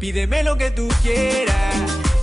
Pídeme lo que tú quieras,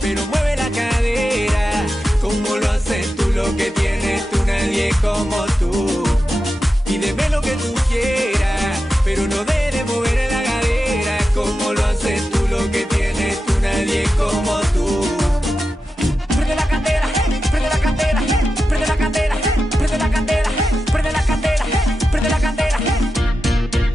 pero mueve la cadera. Como lo haces tú, lo que tienes tú, nadie como tú. Pídeme lo que tú quieras,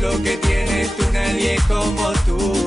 lo que tienes tú, nadie como tú.